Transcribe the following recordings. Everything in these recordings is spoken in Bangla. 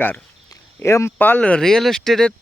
নমস্কার। এমপাল রিয়েল এস্টেটের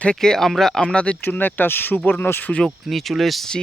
থেকে আমরা আপনাদের জন্য একটা সুবর্ণ সুযোগ নিয়ে চলে এসেছি।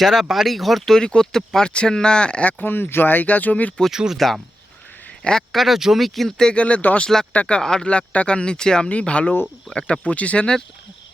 যারা বাড়ি ঘর তৈরি করতে পারছেন না, এখন জায়গা জমির প্রচুর দাম। এক কাঠা জমি কিনতে গেলে দশ লাখ টাকা, আট লাখ টাকার নিচে আপনি ভালো একটা পজিশনের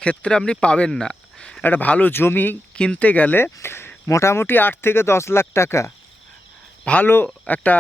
ক্ষেত্রে আপনি পাবেন না। একটা ভালো জমি কিনতে গেলে মোটামুটি আট থেকে দশ লাখ টাকা। ভালো একটা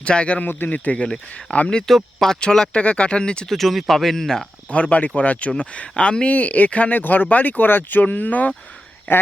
জায়গার মধ্যে নিতে গেলে। আপনি তো পাঁচ ছ লাখ টাকা কাঠার নিচে তো জমি পাবেন না ঘরবাড়ি করার জন্য। আমি এখানে ঘরবাড়ি করার জন্য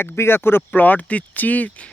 এক বিঘা করে প্লট দিচ্ছি।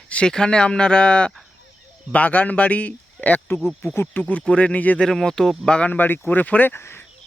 সেখানে আপনারা বাগান বাড়ি, একটুকু পুকুর টুকুর করে নিজেদের মতো বাগান বাড়ি করে ফরে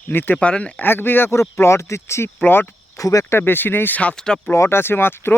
নিতে পারেন। এক বিঘা করে প্লট দিচ্ছি। প্লট খুব একটা বেশি নেই, সাতটা প্লট আছে মাত্র।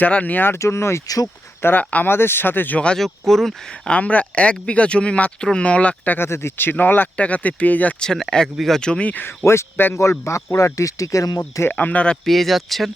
যারা নেওয়ার জন্য ইচ্ছুক তারা আমাদের সাথে যোগাযোগ করুন। আমরা এক বিঘা জমি মাত্র ন লাখ টাকাতে দিচ্ছি। ন লাখ টাকাতে পেয়ে যাচ্ছেন এক বিঘা জমি। ওয়েস্ট বেঙ্গল বাঁকুড়া ডিস্ট্রিক্টের মধ্যে আপনারা পেয়ে যাচ্ছেন।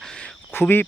খুবই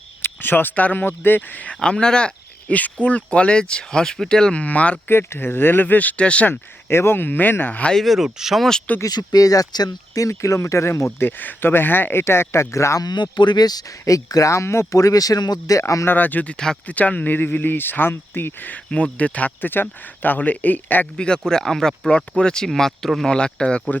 সস্তার মধ্যে। আপনারা school, college, hospital, market, railway station এবং মেন হাইওয়ে রোড সমস্ত কিছু পেয়ে যাচ্ছেন তিন কিলোমিটারের মধ্যে। তবে হ্যাঁ এটা একটা গ্রাম্য পরিবেশ। এই গ্রাম্য পরিবেশের মধ্যে আপনারা যদি থাকতে চান, নিরিবিলি শান্তি মধ্যে থাকতে চান, তাহলে এই এক বিঘা করে আমরা প্লট করেছি, মাত্র ন লাখ টাকা করে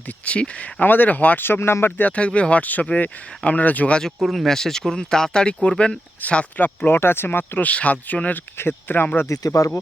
দিচ্ছি। আমাদের হোয়াটসঅ্যাপ নাম্বার দেওয়া থাকবে, হোয়াটসঅ্যাপে আপনারা যোগাযোগ করুন, মেসেজ করুন, তাড়াতাড়ি করবেন। সাতটা প্লট আছে মাত্র, সাতজনের ক্ষেত্রে আমরা দিতে পারব,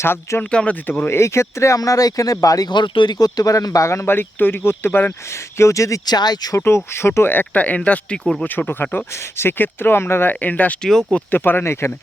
সাতজনকে আমরা দিতে পারব। এই ক্ষেত্রে আপনারা এখানে বাড়ি ঘর তৈরি করতে পারেন, বাগান বাড়ি তৈরি করতে পারেন। কেউ যদি চায় ছোট ছোট একটা ইন্ডাস্ট্রি করব ছোটোখাটো, সেক্ষেত্রেও আপনারা ইন্ডাস্ট্রিও করতে পারেন এখানে।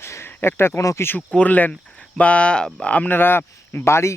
একটা কোনো কিছু করলেন বা আপনারা বাড়ি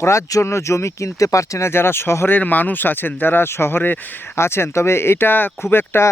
করার জন্য জমি কিনতে পারছে না, যারা শহরের মানুষ আছেন, যারা শহরে আছেন। তবে এটা খুব একটা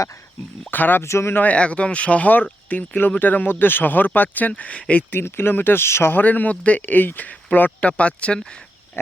খারাপ জমি নয়, একদম শহর, তিন কিলোমিটারের মধ্যে শহর পাচ্ছেন। এই তিন কিলোমিটার শহরের মধ্যে এই প্লটটা পাচ্ছেন।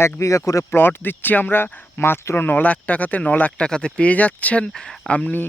এক বিঘা করে প্লট দিচ্ছি আমরা, মাত্র ন লাখ টাকাতে, ন লাখ টাকাতে পেয়ে যাচ্ছেন আপনি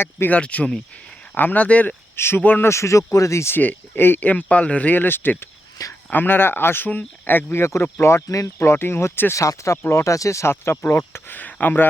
এক বিঘার জমি। আপনাদের সুবর্ণ সুযোগ করে দিয়েছে এই এম্পাল রিয়েল এস্টেট। আপনারা আসুন, এক বিঘা করে প্লট নিন প্লটিং হচ্ছে, সাতটা প্লট আছে, সাতটা প্লট আমরা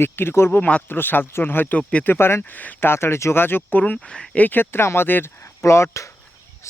বিক্রি করব, মাত্র সাতজন হয়তো পেতে পারেন, তাড়াতাড়ি যোগাযোগ করুন। এই ক্ষেত্রে আমাদের প্লট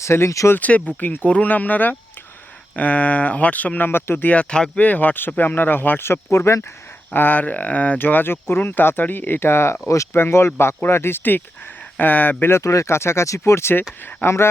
সেলিং চলছে বুকিং করুন আপনারা। হোয়াটসঅ্যাপ নাম্বার তো দেওয়া থাকবে হোয়াটসঅ্যাপে আপনারা হোয়াটসঅ্যাপ করবেন, আর যোগাযোগ করুন তাড়াতাড়ি। এটা ওয়েস্ট বেঙ্গল বাঁকুড়া ডিস্ট্রিক্ট বেলাতোড়ের কাছাকাছি পড়ছে। আমরা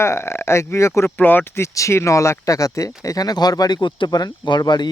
এক বিঘা করে প্লট দিচ্ছি ন লাখ টাকাতে। এখানে ঘর বাড়ি করতে পারেন। ঘর বাড়ি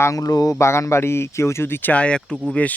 বাংলো বাগান বাড়ি কেউ যদি চায় একটুকু বেশ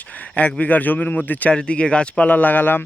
এক বিঘার জমির মধ্যে চারিদিকে গাছপালা লাগালাম,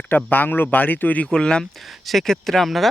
একটা বাংলো বাড়ি তৈরি করলাম, সেক্ষেত্রে আপনারা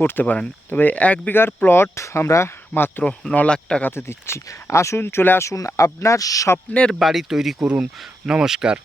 করতে পারেন। তবে এক বিঘার প্লট আমরা মাত্র ন লাখ টাকাতে দিচ্ছি। আসুন, চলে আসুন, আপনার স্বপ্নের বাড়ি তৈরি করুন। নমস্কার।